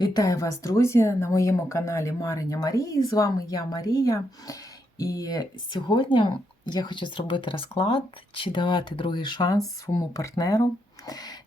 Вітаю вас, друзі, на моєму каналі Мариня Марії. З вами я Марія. І сьогодні я хочу зробити розклад, чи давати другий шанс своєму партнеру,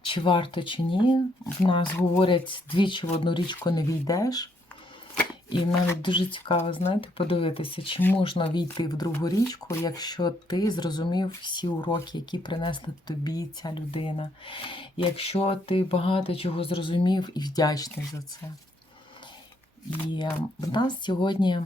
чи варто, чи ні. В нас говорять, двічі в одну річку не війдеш. І навіть дуже цікаво, знаєте, подивитися, чи можна війти в другу річку, якщо ти зрозумів всі уроки, які принесла тобі ця людина. Якщо ти багато чого зрозумів і вдячний за це. І в нас сьогодні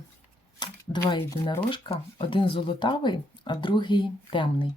два єдинорожка, один золотавий, а другий темний.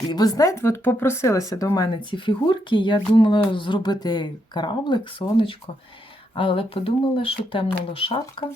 І ви знаєте, от попросилися до мене ці фігурки, я думала зробити кораблик, сонечко. Але подумала, що темна лошадка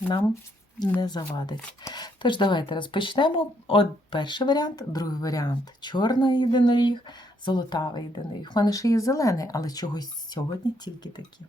нам не завадить. Тож, давайте розпочнемо. От перший варіант, другий варіант чорний єдиноріг, золотавий єдиноріг. У мене ще є зелений, але чогось сьогодні тільки такі.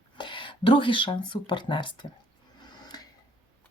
Другий шанс у партнерстві.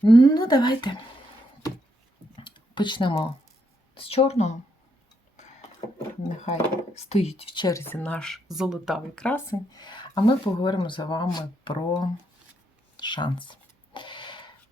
Ну, давайте почнемо з чорного. Нехай стоїть в черзі наш золотавий красень. А ми поговоримо з вами про шанс.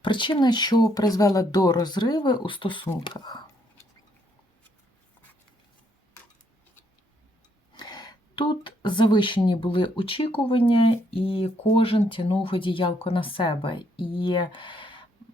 Причина, що призвела до розриви у стосунках. Тут завищені були очікування, і кожен тянув одіялко на себе. І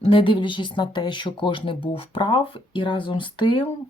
не дивлячись на те, що кожен був прав, і разом з тим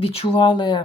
відчували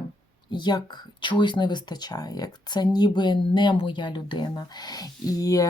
як чогось не вистачає, як це ніби не моя людина. І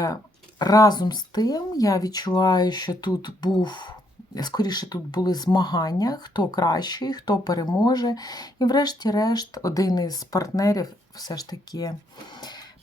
разом з тим я відчуваю, що тут був, скоріше, тут були змагання, хто кращий, хто переможе. І, врешті-решт, один із партнерів все ж таки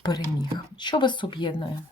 переміг. Що вас об'єднує?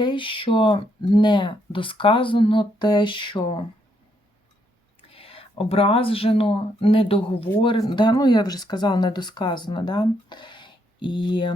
Те, що не досказано, те, що ображено, недоговорено, да, ну, я вже сказала, недосказано, да? і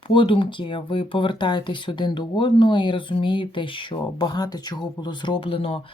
подумки ви повертаєтесь один до одного і розумієте, що багато чого було зроблено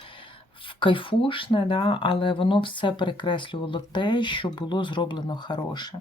в кайфушне, да? але воно все перекреслювало те, що було зроблено хороше.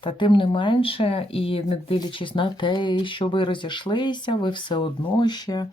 Та тим не менше, і не дивлячись на те, що ви розійшлися, ви все одно ще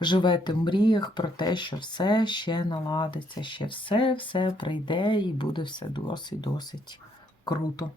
живете в мріях про те, що все ще наладиться, ще все-все прийде і буде все досить-досить круто.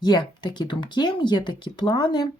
Є такі думки, є такі плани,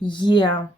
є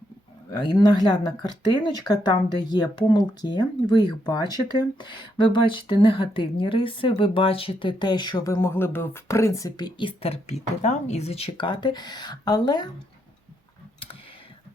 наглядна картиночка, там, де є помилки, ви їх бачите. Ви бачите негативні риси, ви бачите те, що ви могли би, в принципі, і стерпіти, да? і зачекати. Але,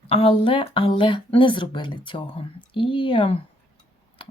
але, але не зробили цього. І,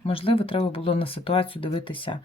можливо, треба було на ситуацію дивитися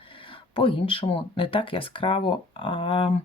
по-іншому, не так яскраво. а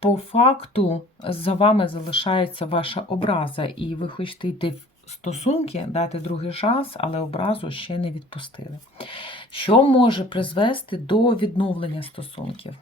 по факту за вами залишається ваша образа, і ви хочете йти в стосунки, дати другий шанс, але образу ще не відпустили. Що може призвести до відновлення стосунків?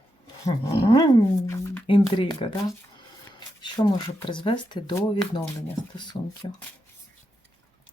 Інтрига, так? Що може призвести до відновлення стосунків?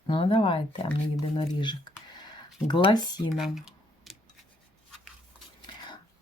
Ну, давайте, а мій єдиноріжок. Гласіна.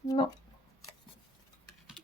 Ну,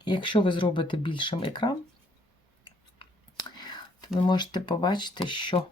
якщо ви зробите більшим екран, то ви можете побачити, що,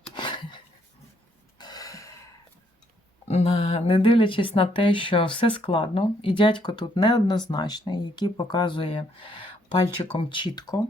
не дивлячись на те, що все складно, і дядько тут неоднозначний, який показує пальчиком чітко,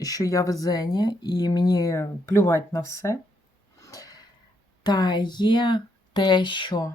що я в зені, і мені плювати на все. Та є те, що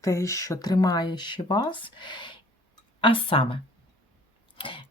те, що тримає ще вас, а саме.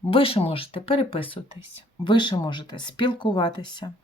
Ви ще можете переписуватись, ви ще можете спілкуватися,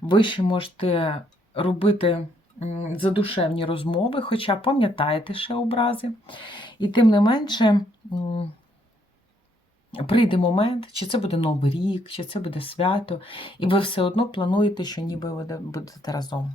ви ще можете робити задушевні розмови, хоча пам'ятаєте ще образи. І тим не менше прийде момент, чи це буде Новий рік, чи це буде свято, і ви все одно плануєте, що ніби ви будете разом.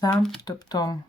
Так, тобто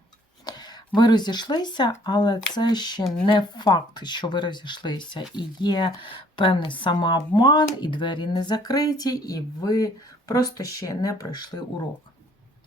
Ви розійшлися, але це ще не факт, що ви розійшлися. І є певний самообман, і двері не закриті, і ви просто ще не пройшли урок.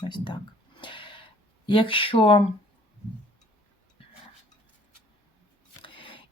Ось так. Якщо.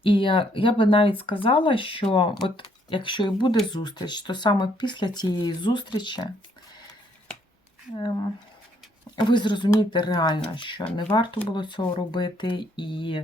І я, би навіть сказала, що от якщо і буде зустріч, то саме після цієї зустрічі ем, ви зрозумієте реально, що не варто було цього робити, і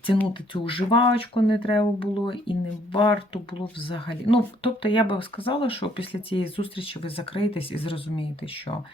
тягнути цю уживачку не треба було, і не варто було взагалі. Ну, тобто, я би сказала, що після цієї зустрічі ви закриєтесь і зрозумієте, що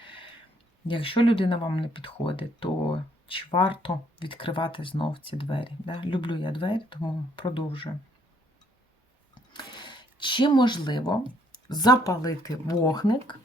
якщо людина вам не підходить, то чи варто відкривати знов ці двері? Да? Люблю я двері, тому продовжую. Чи можливо запалити вогник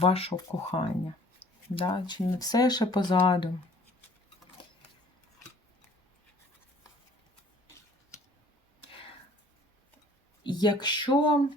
вашого кохання? Да? Чи не все ще позаду? Якщо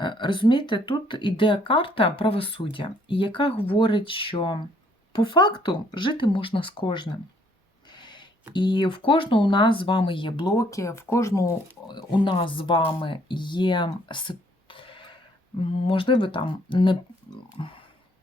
Е, Розумієте, тут іде карта правосуддя, яка говорить, що по факту жити можна з кожним. І в кожного у нас з вами є блоки, в кожного у нас з вами є, можливо, там не,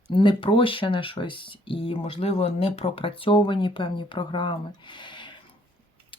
непрощене щось, і, можливо, не пропрацьовані певні програми.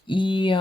І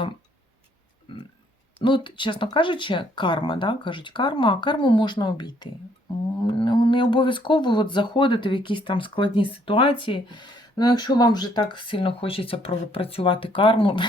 Ну, чесно кажучи, карма, да, кажуть, карма, а карму можна обійти. Не обов'язково от заходити в якісь там складні ситуації. Ну, якщо вам вже так сильно хочеться пропрацювати карму,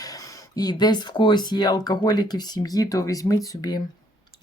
і десь в когось є алкоголіки в сім'ї, то візьміть собі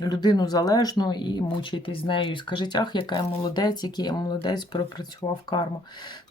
людину залежну і мучайтесь з нею. І скажіть, ах, яка я молодець, який я молодець, пропрацював карму.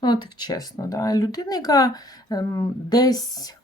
Ну, так чесно, да. людина, яка ем, десь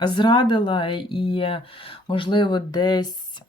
зрадила і, можливо, десь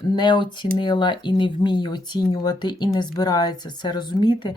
не оцінила і не вміє оцінювати, і не збирається це розуміти,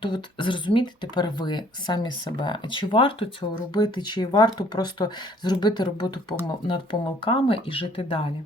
то от зрозумійте тепер ви самі себе. Чи варто цього робити, чи варто просто зробити роботу над помилками і жити далі?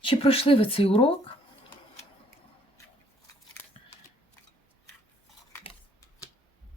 Чи пройшли ви цей урок?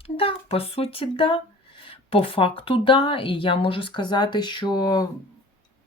Да, по суті, да. По факту, да. І я можу сказати, що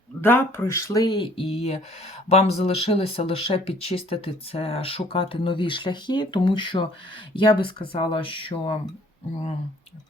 да, пройшли, і вам залишилося лише підчистити це, шукати нові шляхи, тому що я би сказала, що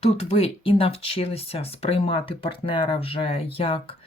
тут ви і навчилися сприймати партнера вже як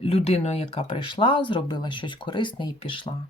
людину, яка прийшла, зробила щось корисне і пішла.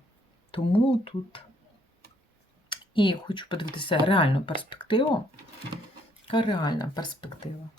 Тому тут і хочу подивитися реальну перспективу. Яка реальна перспектива?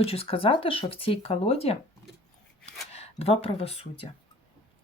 Хочу сказати, що в цій колоді два правосуддя.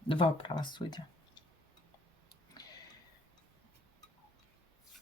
Два правосуддя.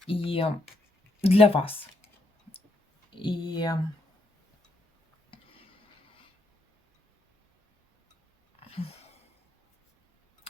І для вас. І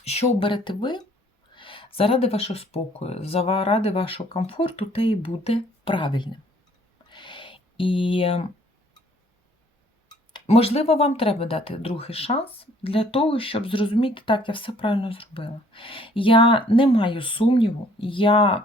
що оберете ви заради вашого спокою, заради вашого комфорту, те і буде правильним. І Можливо, вам треба дати другий шанс для того, щоб зрозуміти, так, я все правильно зробила. Я не маю сумніву, я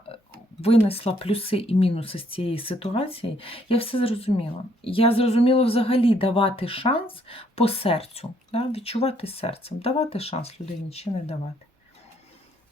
винесла плюси і мінуси з цієї ситуації, я все зрозуміла. Я зрозуміла взагалі давати шанс по серцю, да? відчувати серцем, давати шанс людині чи не давати.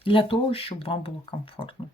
Для того, щоб вам було комфортно.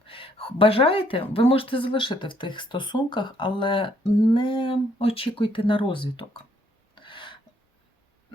Бажаєте, ви можете залишити в тих стосунках, але не очікуйте на розвиток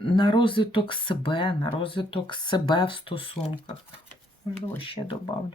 на розвиток себе, на розвиток себе в стосунках. Можливо, ще добавлю.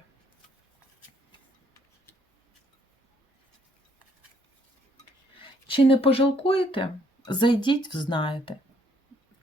Чи не пожалкуєте? Зайдіть, знаєте.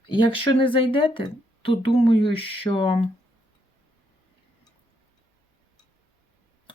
Якщо не зайдете, то думаю, що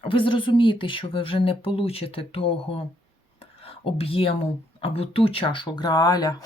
ви зрозумієте, що ви вже не получите того об'єму або ту чашу грааля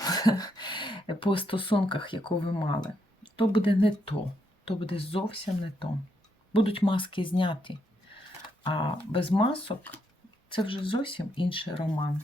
по стосунках, яку ви мали. То буде не то, то буде зовсім не то. Будуть маски зняті. А без масок це вже зовсім інший роман.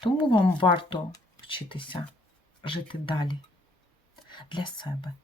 Тому вам варто вчитися жити далі для себе.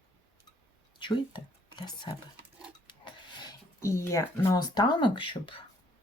Чуєте? Для себе. І наостанок, щоб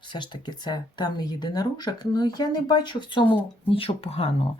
все ж таки це темний єдинорожок, ну я не бачу в цьому нічого поганого.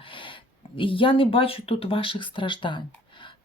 Я не бачу тут ваших страждань.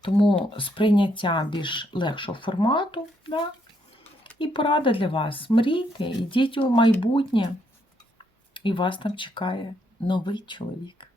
Тому сприйняття більш легшого формату, да? і порада для вас. Мрійте, ідіть у майбутнє, і вас там чекає новий чоловік.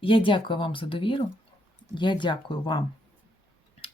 Я дякую вам за довіру. Я дякую вам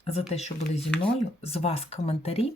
за те, що були зі мною. З вас коментарі.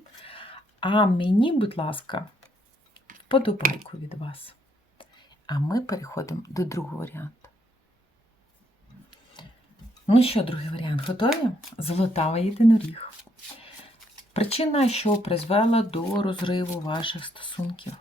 А мені, будь ласка, вподобайку від вас. А ми переходимо до другого варіанту. Ну що, другий варіант готові? Золотава єдиноріг. Причина, що призвела до розриву ваших стосунків.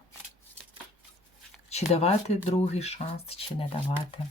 Чи давати другий шанс, чи не давати.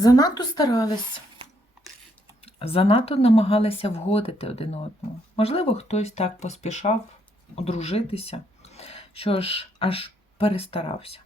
Занадто старались, занадто намагалися вгодити один одному. Можливо, хтось так поспішав одружитися, що ж аж перестарався.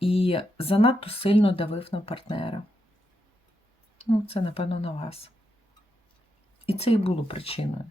І занадто сильно давив на партнера. Ну, це, напевно, на вас. І це і було причиною.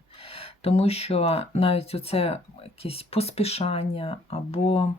Тому що навіть оце якесь поспішання або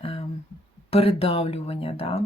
ем, передавлювання, да?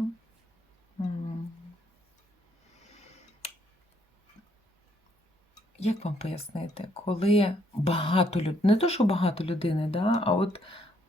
Як вам пояснити, коли багато людей, не то, що багато людини, да, а от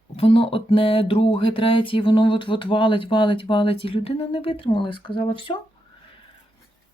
воно одне, друге, третє, воно от, от валить, валить, валить, і людина не витримала і сказала, все.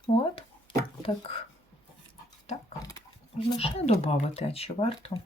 От, так, так, можна ще додати, а чи варто?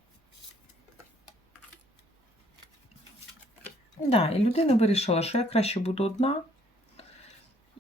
Да, і людина вирішила, що я краще буду одна,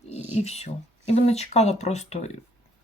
і, все. І вона чекала просто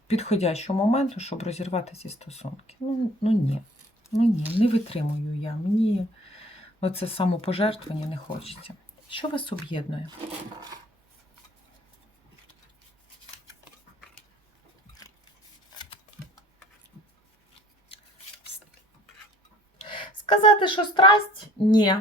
підходящого моменту, щоб розірвати ці стосунки. Ну, ну ні. Ну ні, не витримую я. Мені оце самопожертвування не хочеться. Що вас об'єднує? Сказати, що страсть? Ні.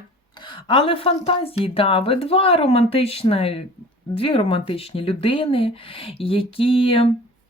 Але фантазії, да, ви два романтичні, дві романтичні людини, які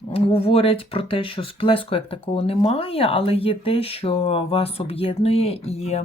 говорять про те, що сплеску як такого немає, але є те, що вас об'єднує. І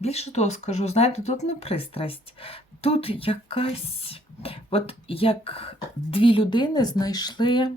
більше того скажу, знаєте, тут не пристрасть, тут якась, от як дві людини знайшли,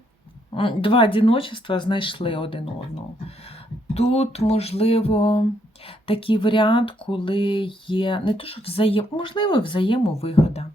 два одиночества знайшли один одного. Тут, можливо, такий варіант, коли є не то, що взаєм, можливо, взаємовигода.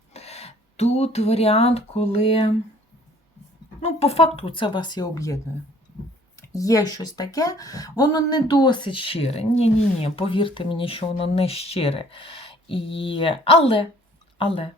Тут варіант, коли, ну, по факту, це вас і об'єднує. Є щось таке, воно не досить щире. Ні-ні ні, повірте мені, що воно не щире. І... Але, але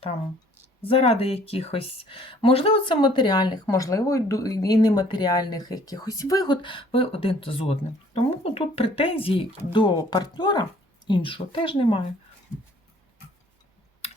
там заради якихось, можливо, це матеріальних, можливо, і нематеріальних якихось вигод, ви один з одним. Тому тут претензій до партнера іншого теж немає.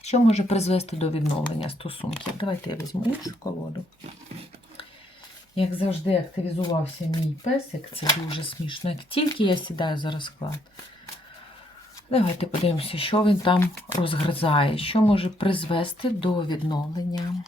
Що може призвести до відновлення стосунків? Давайте я візьму іншу колоду. Як завжди, активізувався мій песик, це дуже смішно. Як тільки я сідаю за розклад. Давайте подивимося, що він там розгризає, що може призвести до відновлення.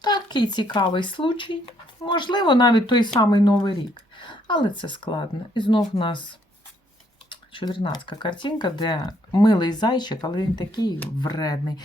Такий цікавий случай. Можливо, навіть той самий Новий рік. Але це складно. І знов в нас чудернацька картинка, де милий зайчик, але він такий вредний.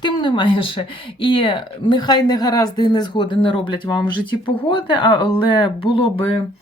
Тим не менше, і нехай не гаразди і не згоди не роблять вам в житті погоди, але було би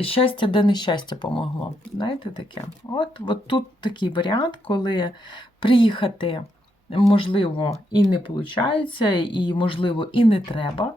щастя, де нещастя помогло. Знаєте таке? От, от тут такий варіант, коли приїхати, можливо, і не виходить, і, можливо, і не треба.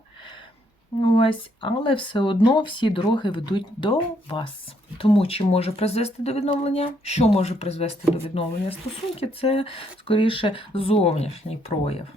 Ось, але все одно всі дороги ведуть до вас. Тому чи може призвести до відновлення? Що може призвести до відновлення стосунки? Це скоріше зовнішній прояв.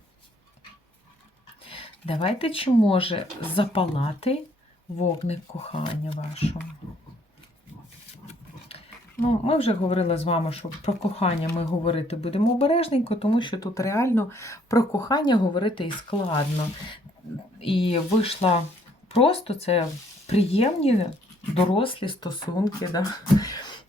Давайте, чи може запалати вогник кохання вашого. Ну, ми вже говорили з вами, що про кохання ми говорити будемо обережненько, тому що тут реально про кохання говорити і складно. І вийшла просто це приємні дорослі стосунки. Да?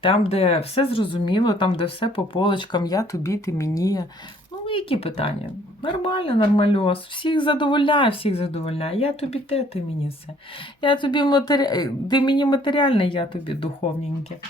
Там, де все зрозуміло, там, де все по полочкам, я тобі, ти мені. Ну, які питання? Нормально, нормальос. Всіх задовольняє, всіх задовольняє. Я тобі те, ти мені все. Я тобі матері... Ти мені матеріальне, я тобі духовненьке.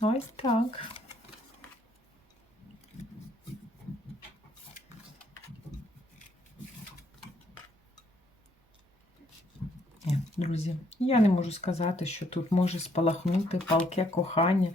Ось так. Ні, друзі, я не можу сказати, що тут може спалахнути палке кохання.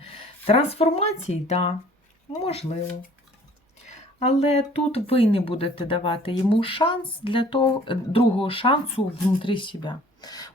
Трансформації, так, да, можливо. Але тут ви не будете давати йому шанс для того, другого шансу внутрі себе.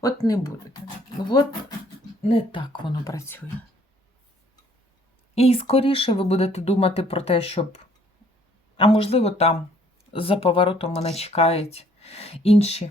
От не будете. От не так воно працює. І скоріше ви будете думати про те, щоб, а можливо, там за поворотом мене чекають інші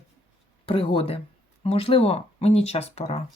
пригоди. Можливо, мені час пора.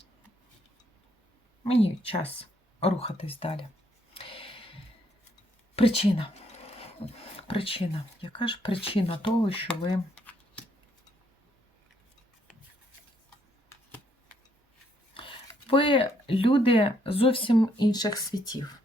Мені час рухатись далі. Причина. Причина. Яка ж причина того, що ви ви люди зовсім інших світів.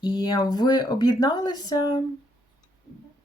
І ви об'єдналися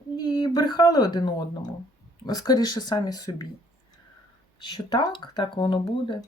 і брехали один одному, скоріше самі собі. Що так, так воно буде,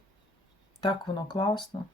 так воно класно.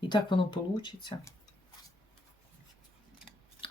І так воно получиться.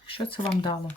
Що це вам дало?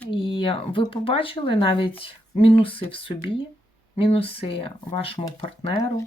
І ви побачили навіть мінуси в собі, мінуси вашому партнеру.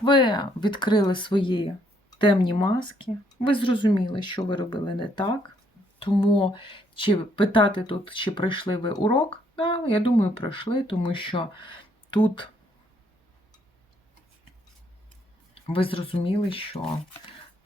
Ви відкрили свої темні маски, ви зрозуміли, що ви робили не так. Тому чи питати тут, чи пройшли ви урок? Да, я думаю, пройшли, тому що тут ви зрозуміли, що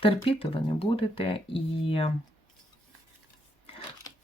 терпіти ви не будете і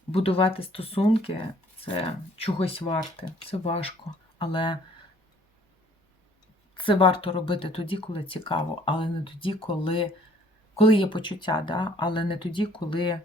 будувати стосунки це чогось варте, це важко, але це варто робити тоді, коли цікаво, але не тоді, коли коли є почуття, да? але не тоді, коли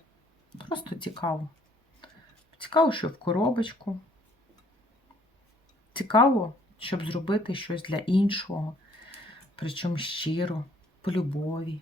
просто цікаво. Цікаво, що в коробочку. Цікаво, щоб зробити щось для іншого, причому щиро, по любові.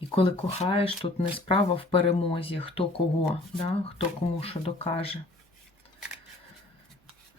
І коли кохаєш, тут не справа в перемозі, хто кого, да? хто кому що докаже.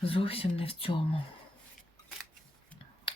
Зовсім не в цьому.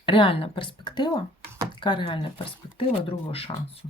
Реальна перспектива. Яка реальна перспектива другого шансу?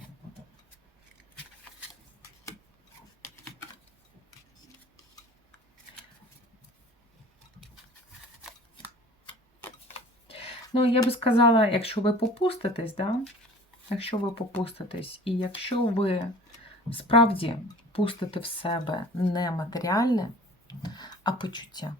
Ну, я би сказала, якщо ви попуститесь, да? якщо ви попуститесь, і якщо ви справді пустите в себе не матеріальне, а почуття.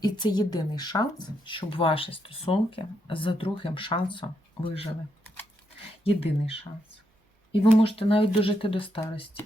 І це єдиний шанс, щоб ваші стосунки за другим шансом вижили. Єдиний шанс. І ви можете навіть дожити до старості.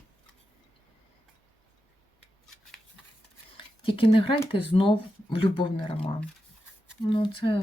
Тільки не грайте знов в любовний роман. Ну, це,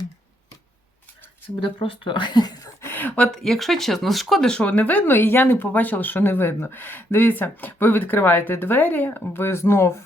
це буде просто. От, якщо чесно, шкода, що не видно, і я не побачила, що не видно. Дивіться, ви відкриваєте двері, ви знов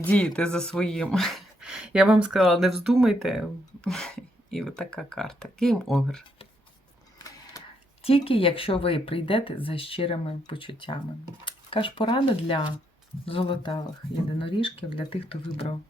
дієте за своїм. Я вам сказала, не вздумайте. І така карта. Game over. Тільки якщо ви прийдете за щирими почуттями. Така ж порада для золотавих єдиноріжків, для тих, хто вибрав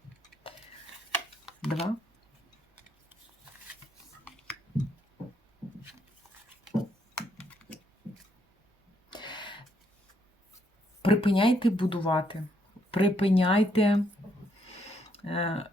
два. Припиняйте будувати, припиняйте. Е,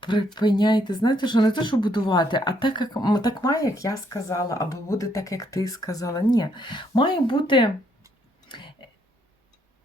припиняйте, знаєте, що не те, що будувати, а так, як так має, як я сказала, або буде так, як ти сказала. Ні. Має бути,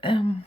ем,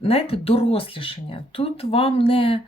знаєте, дорослішання. Тут вам не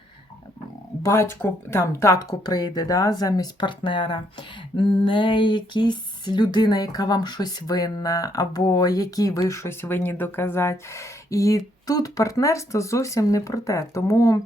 батько, там татко прийде да, замість партнера, не якась людина, яка вам щось винна, або якій ви щось винні доказати. І тут партнерство зовсім не про те. Тому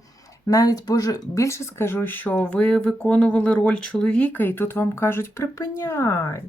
навіть боже, більше скажу, що ви виконували роль чоловіка, і тут вам кажуть: припиняй,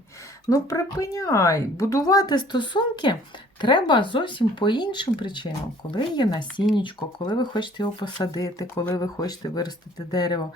ну припиняй. Будувати стосунки треба зовсім по іншим причинам, коли є насіннячко, коли ви хочете його посадити, коли ви хочете виростити дерево.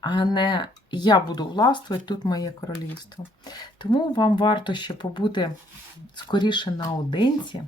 А не я буду властвувати, тут моє королівство. Тому вам варто ще побути скоріше наодинці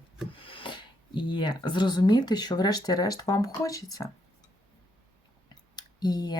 і зрозуміти, що, врешті-решт, вам хочеться. І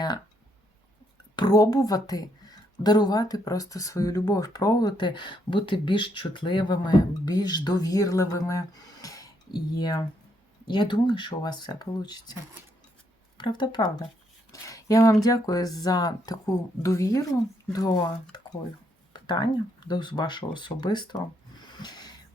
пробувати дарувати просто свою любов, пробувати бути більш чутливими, більш довірливими. І я думаю, що у вас все вийде. Правда, правда. Я вам дякую за таку довіру до такого питання, до вашого особистого.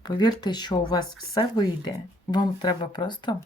Повірте, що у вас все вийде. Вам треба просто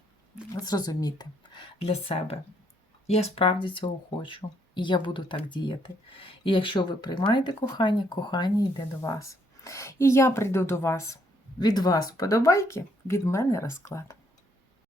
зрозуміти для себе. Я справді цього хочу, і я буду так діяти. І якщо ви приймаєте кохання, кохання йде до вас. І я прийду до вас. Від вас вподобайки, від мене розклад.